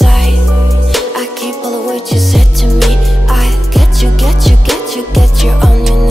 I keep all the words you said to me I get you, get you, get you, get you on your knees.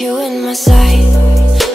You in my sight.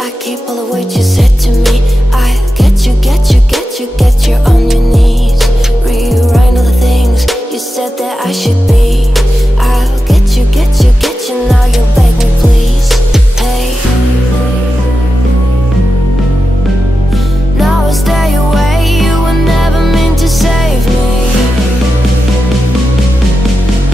I keep all the words you said to me. I get you, get you, get you, get you on your knees